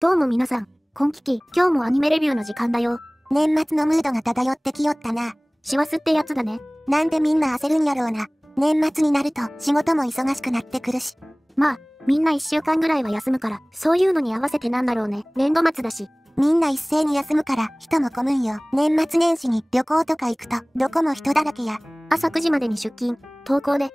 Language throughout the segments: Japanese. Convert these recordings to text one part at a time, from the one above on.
どうも皆さん、今期期、今日もアニメレビューの時間だよ。年末のムードが漂ってきよったな。師走ってやつだね。なんでみんな焦るんやろうな。年末になると仕事も忙しくなってくるし。まあ、みんな一週間ぐらいは休むから、そういうのに合わせてなんだろうね。年度末だし。みんな一斉に休むから人も混むんよ。年末年始に旅行とか行くと、どこも人だらけや。朝9時までに出勤、登校で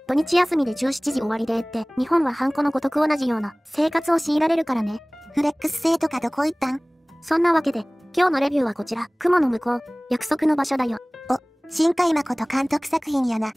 土日休みで17時終わりでって、日本はハンコのごとく同じような生活を強いられるからね。フレックス制とかどこ行ったん？そんなわけで、今日のレビューはこちら、雲の向こう、約束の場所だよ。お、新海誠監督作品やな。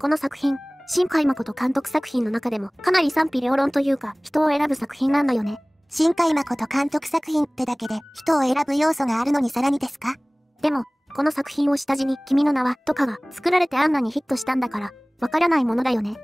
この作品、新海誠監督作品の中でも、かなり賛否両論というか、人を選ぶ作品なんだよね。新海誠監督作品ってだけで、人を選ぶ要素があるのにさらにですか？でも、この作品を下地に、君の名は、とかが、作られてあんなにヒットしたんだから、わからないものだよね。ん？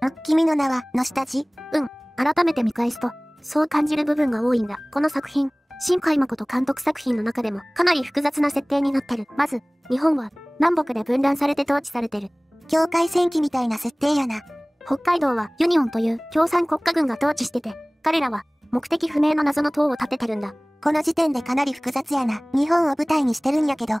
君の名は、の下地？うん。改めて見返すと、そう感じる部分が多いんだ。この作品、新海誠監督作品の中でもかなり複雑な設定になってる。まず、日本は南北で分断されて統治されてる。境界戦記みたいな設定やな。北海道はユニオンという共産国家軍が統治してて、彼らは目的不明の謎の塔を建ててるんだ。この時点でかなり複雑やな。日本を舞台にしてるんやけど、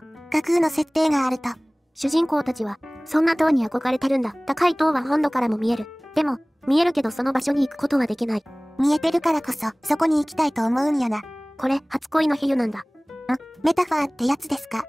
架空の設定があると。主人公たちは、そんな塔に憧れてるんだ。高い塔は本土からも見える。でも、見えるけどその場所に行くことはできない。見えてるからこそ、そこに行きたいと思うんやな。これ、初恋の比喩なんだ。ん？メタファーってやつですか？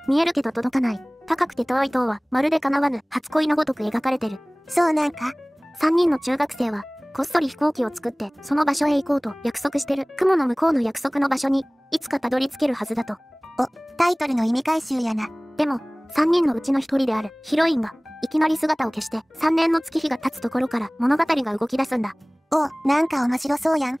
見えるけど届かない。高くて遠い塔は、まるで叶わぬ初恋のごとく描かれてる。そうなんか三人の中学生は、こっそり飛行機を作って、その場所へ行こうと約束してる。雲の向こうの約束の場所に、いつかたどり着けるはずだと。お、タイトルの意味回収やな。でも、三人のうちの一人であるヒロインが、いきなり姿を消して、三年の月日が経つところから物語が動き出すんだ。お、なんか面白そうやん。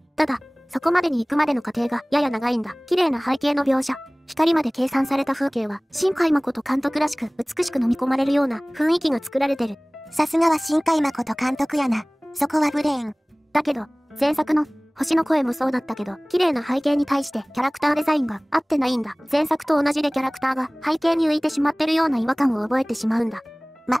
ただ、そこまでに行くまでの過程がやや長いんだ。綺麗な背景の描写、光まで計算された風景は、新海誠監督らしく美しく飲み込まれるような雰囲気が作られてる。さすがは新海誠監督やな。そこはブレーン。だけど、前作の星の声もそうだったけど、綺麗な背景に対してキャラクターデザインが合ってないんだ。前作と同じでキャラクターが背景に浮いてしまってるような違和感を覚えてしまうんだ。ま、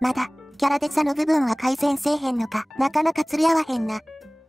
まだ、キャラデザの部分は改善せえへんのか、なかなか釣り合わへんな。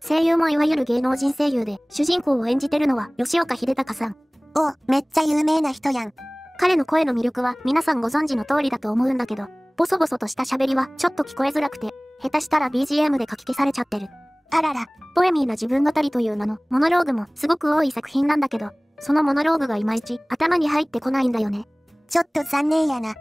声優もいわゆる芸能人声優で、主人公を演じてるのは吉岡秀隆さん。おめっちゃ有名な人やん。彼の声の魅力は皆さんご存知の通りだと思うんだけど、ボソボソとした喋りはちょっと聞こえづらくて、下手したら BGM で書き消されちゃってる。あらら、ポエミーな自分語りという名のモノローグもすごく多い作品なんだけど、そのモノローグがいまいち頭に入ってこないんだよね。ちょっと残念やな。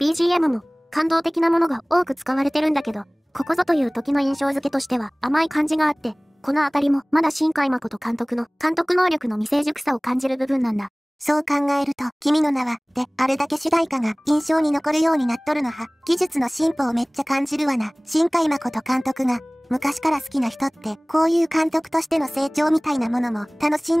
BGM も感動的なものが多く使われてるんだけど、ここぞという時の印象付けとしては甘い感じがあって、このあたりもまだ新海誠監督の監督能力の未成熟さを感じる部分なんだ。そう考えると、君の名は、で、あれだけ主題歌が印象に残るようになっとるのは、技術の進歩をめっちゃ感じるわな。新海誠監督が、昔から好きな人って、こういう監督としての成長みたいなものも楽しん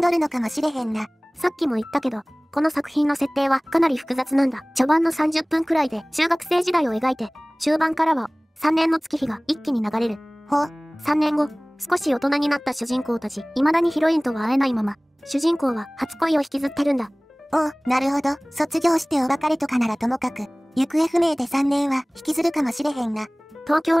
どるのかもしれへんな。さっきも言ったけど、この作品の設定はかなり複雑なんだ。序盤の30分くらいで中学生時代を描いて、中盤からは3年の月日が一気に流れる。ほ3年後、少し大人になった主人公たち、未だにヒロインとは会えないまま、主人公は初恋を引きずってるんだ。おお、なるほど。卒業してお別れとかならともかく、行方不明で3年は引きずるかもしれへんな。東京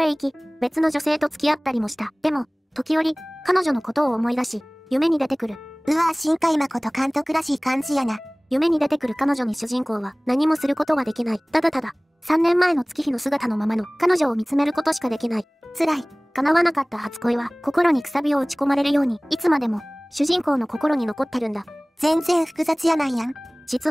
へ行き、別の女性と付き合ったりもした。でも、時折、彼女のことを思い出し、夢に出てくる。うわ新海誠監督らしい感じやな。夢に出てくる彼女に主人公は何もすることはできない。ただただ、3年前の月日の姿のままの彼女を見つめることしかできない。辛い。叶わなかった初恋は心にくさびを打ち込まれるようにいつまでも主人公の心に残ってるんだ。全然複雑やないやん。実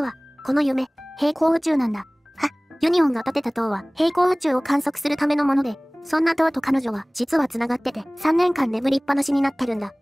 は、この夢、平行宇宙なんだ。は、ユニオンが建てた塔は平行宇宙を観測するためのもので、そんな塔と彼女は実は繋がってて3年間眠りっぱなしになってるんだ。は、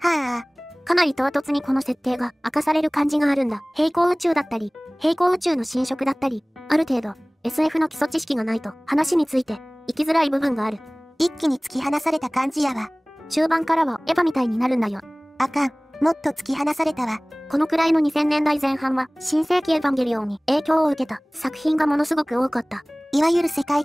は、はあ。かなり唐突にこの設定が明かされる感じがあるんだ。平行宇宙だったり、平行宇宙の侵食だったり、ある程度、SF の基礎知識がないと話について生きづらい部分がある。一気に突き放された感じやわ。中盤からはエヴァみたいになるんだよ。あかん。もっと突き放されたわ。このくらいの2000年代前半は、新世紀エヴァンゲリオンに影響を受けた作品がものすごく多かった。いわゆる世界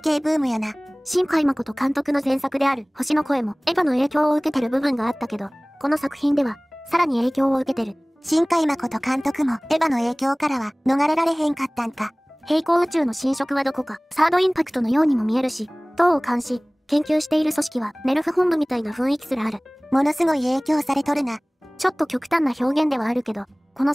系ブームやな。新海誠監督の前作である星の声もエヴァの影響を受けてる部分があったけど、この作品では、さらに影響を受けてる。新海誠監督もエヴァの影響からは逃れられへんかったんか。平行宇宙の侵食はどこか、サードインパクトのようにも見えるし、塔を監視、研究している組織はネルフ本部みたいな雰囲気すらある。ものすごい影響されとるな。ちちょっと極端な表現ではあるけど、この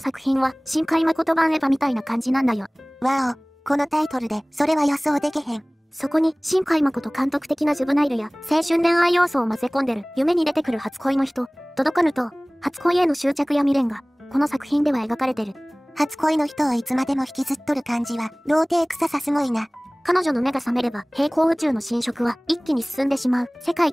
作品は深海誠版エヴァみたいな感じなんだよ。わお、このタイトルで、それは予想できへん。そこに、新海誠監督的なジュブナイルや青春恋愛要素を混ぜ込んでる夢に出てくる初恋の人、届かぬと、初恋への執着や未練が、この作品では描かれてる。初恋の人をいつまでも引きずっとる感じは、童貞臭さすごいな。彼女の目が覚めれば、平行宇宙の侵食は一気に進んでしまう。世界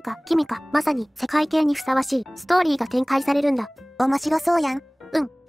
か、君か、まさに世界系にふさわしいストーリーが展開されるんだ。面白そうやん。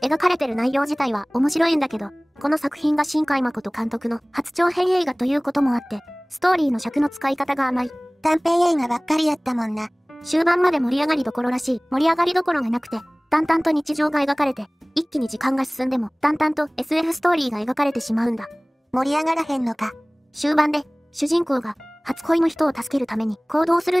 描かれてる内容自体は面白いんだけど、この作品が新海誠監督の初長編映画ということもあって、ストーリーの尺の使い方が甘い。短編映画ばっかりやったもんな。終盤まで盛り上がりどころらしい盛り上がりどころがなくて、淡々と日常が描かれて、一気に時間が進んでも、淡々と SF ストーリーが描かれてしまうんだ。盛り上がらへんのか。終盤で、主人公が初恋の人を助けるために行動する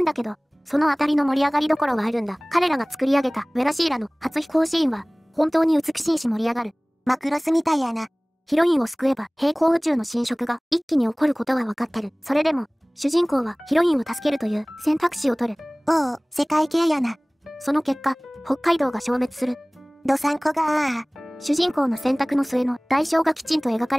んだけど、そのあたりの盛り上がりどころはあるんだ。彼らが作り上げたウェラシーラの初飛行シーンは、本当に美しいし盛り上がる。マクロスみたいやな。ヒロインを救えば平行宇宙の侵食が一気に起こることは分かってる。それでも、主人公はヒロインを助けるという選択肢を取る。おお、世界系やな。その結果、北海道が消滅する。どさんこが主人公の選択の末の代償がきちんと描か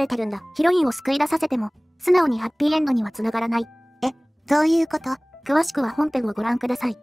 れてるんだ。ヒロインを救い出させても、素直にハッピーエンドには繋がらない。どういうこと？詳しくは本編をご覧ください。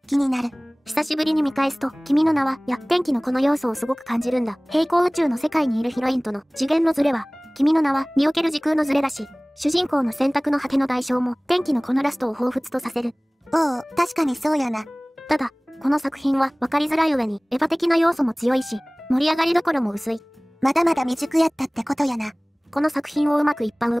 気になる。久しぶりに見返すと、君の名は、や天気のこの要素をすごく感じるんだ。平行宇宙の世界にいるヒロインとの次元のズレは、君の名は、における時空のズレだし、主人公の選択の果ての代償も、天気のこのラストを彷彿とさせる。おお、確かにそうやな。ただ、この作品は分かりづらい上に、エヴァ的な要素も強いし、盛り上がりどころも薄い。まだまだ未熟やったってことやな。この作品をうまく一般受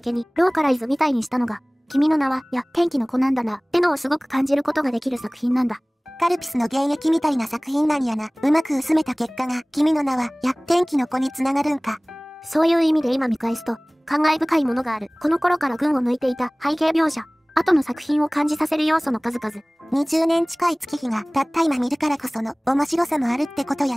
けに、ローカライズみたいにしたのが、君の名は、や天気の子なんだな、ってのをすごく感じることができる作品なんだ。カルピスの現役みたいな作品なんやな。うまく薄めた結果が、君の名は、や、天気の子につながるんか。そういう意味で今見返すと、感慨深いものがある。この頃から群を抜いていた背景描写、後の作品を感じさせる要素の数々。20年近い月日がたった今見るからこその面白さもあるってことや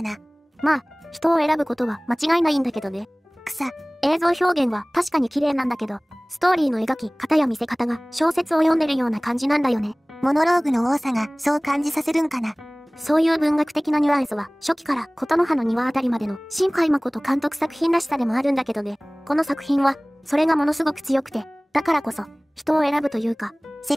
な。まあ、人を選ぶことは間違いないんだけどね。草、映像表現は確かに綺麗なんだけど、ストーリーの描き方や見せ方が小説を読んでるような感じなんだよね。モノローグの多さがそう感じさせるんかな。そういう文学的なニュアンスは初期から琴の葉の庭あたりまでの新海誠監督作品らしさでもあるんだけどね。この作品はそれがものすごく強くて、だからこそ人を選ぶというか、世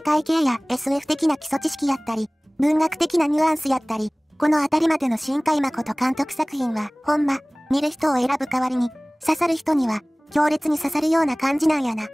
界系や SF 的な基礎知識やったり、文学的なニュアンスやったり、このあたりまでの新海誠監督作品は、ほんま、見る人を選ぶ代わりに、刺さる人には、強烈に刺さるような感じなんやな。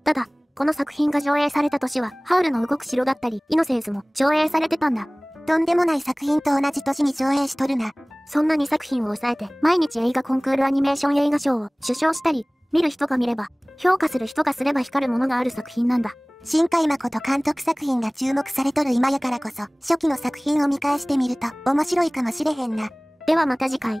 ただ、この作品が上映された年は、ハウルの動く城だったり、イノセンスも上映されてたんだ。とんでもない作品と同じ年に上映しとるな。そんな2作品を抑えて、毎日映画コンクールアニメーション映画賞を受賞したり、見る人が見れば、評価する人がすれば光るものがある作品なんだ。新海誠監督作品が注目されとる今やからこそ、初期の作品を見返してみると、面白いかもしれへんな。ではまた次回。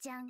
じゃん